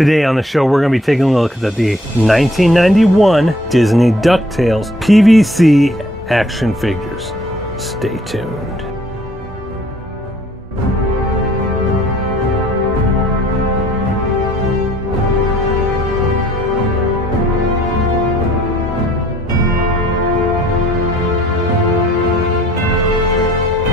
Today on the show, we're going to be taking a look at the 1991 Disney DuckTales PVC action figures. Stay tuned.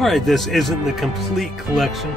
Alright, this isn't the complete collection,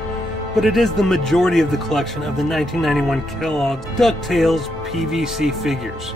but it is the majority of the collection of the 1991 Kellogg DuckTales PVC figures.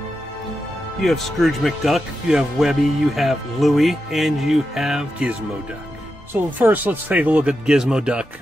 You have Scrooge McDuck, you have Webby, you have Louie, and you have Gizmo Duck. So first, let's take a look at Gizmo Duck.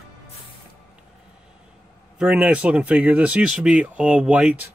Very nice looking figure. This used to be all white.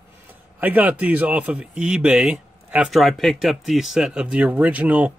I got these off of eBay after I picked up the set of the original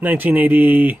1980,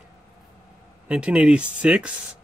1986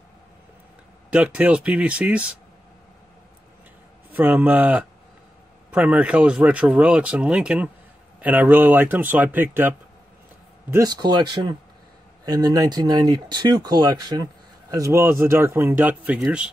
DuckTales PVCs from uh, Primary Colors Retro Relics in Lincoln, and I really liked them, so I picked up this collection and the 1992 collection, as well as the Darkwing Duck figures.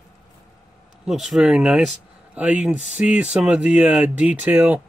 Looks very nice. Uh, you can see some of the uh, detail,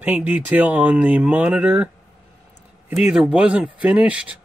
paint detail on the monitor. It either wasn't finished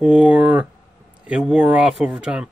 or it wore off over time.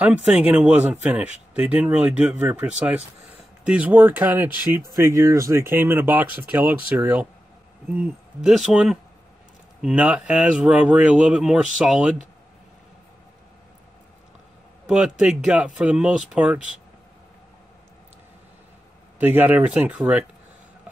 I'm thinking it wasn't finished. They didn't really do it very precise. These were kind of cheap figures. They came in a box of Kellogg cereal. This one, not as rubbery, a little bit more solid. But they got, for the most part, they got everything correct.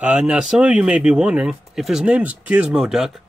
Uh, now, some of you may be wondering if his name's Gizmo Duck,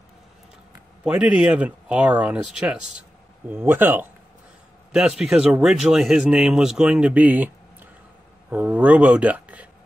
why did he have an R on his chest? Well, that's because originally his name was going to be Roboduck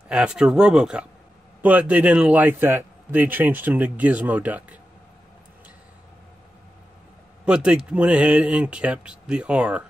after Robocop. But they didn't like that. They changed him to Gizmo Duck. But they went ahead and kept the R.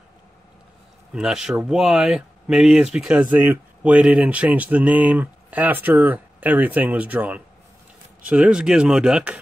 I'm not sure why. Maybe it's because they waited and changed the name after everything was drawn. So there's Gizmo Duck.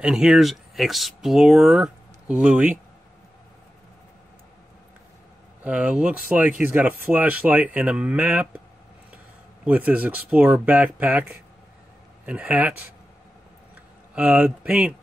And here's Explorer Louie. Uh, looks like he's got a flashlight and a map with his Explorer backpack and hat. Uh, paint,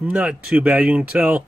not too bad. You can tell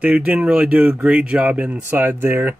they didn't really do a great job inside there.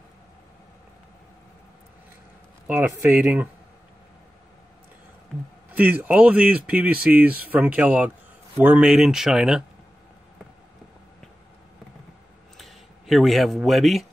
A lot of fading. These all of these PVCs from Kellogg were made in China. Here we have Webby.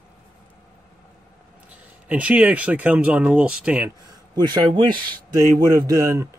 And she actually comes on a little stand, which I wish they would have done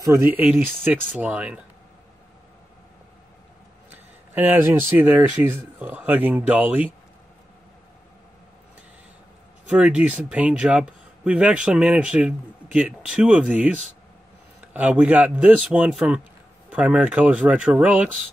for the 86 line. And as you can see there, she's hugging Dolly. Very decent paint job. We've actually managed to get two of these. Uh, we got this one from Primary Colors Retro Relics,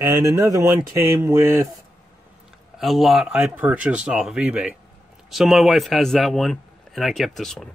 and another one came with a lot I purchased off of eBay. So my wife has that one, and I kept this one.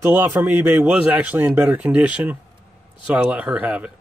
The lot from eBay was actually in better condition, so I let her have it.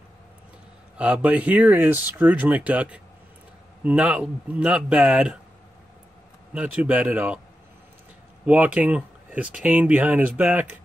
Uh, but here is Scrooge McDuck. Not not bad. Not too bad at all. Walking, his cane behind his back,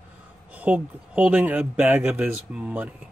hold, holding a bag of his money.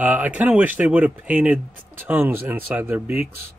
Uh, I kind of wish they would have painted tongues inside their beaks.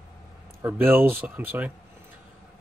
Or bills, I'm sorry.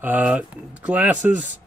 Uh, glasses,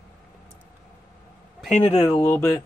painted it a little bit.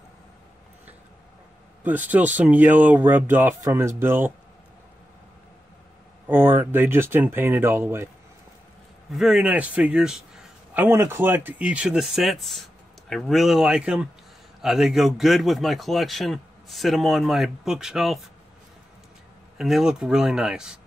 But still some yellow rubbed off from his bill. Or they just didn't paint it all the way. Very nice figures. I want to collect each of the sets. I really like them. Uh, they go good with my collection. Sit them on my bookshelf and they look really nice.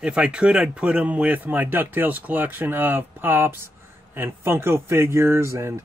If I could, I'd put them with my DuckTales collection of Pops and Funko figures and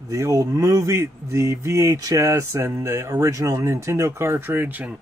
the old movie, the VHS and the original Nintendo cartridge and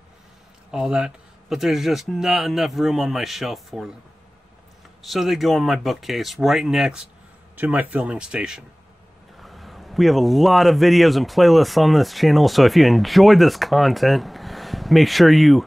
all that. But there's just not enough room on my shelf for them. So they go on my bookcase right next to my filming station. We have a lot of videos and playlists on this channel, so if you enjoyed this content, make sure you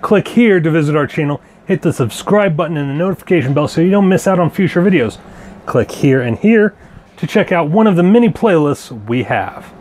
click here to visit our channel. hit the subscribe button and the notification bell so you don't miss out on future videos. Click here and here to check out one of the many playlists we have.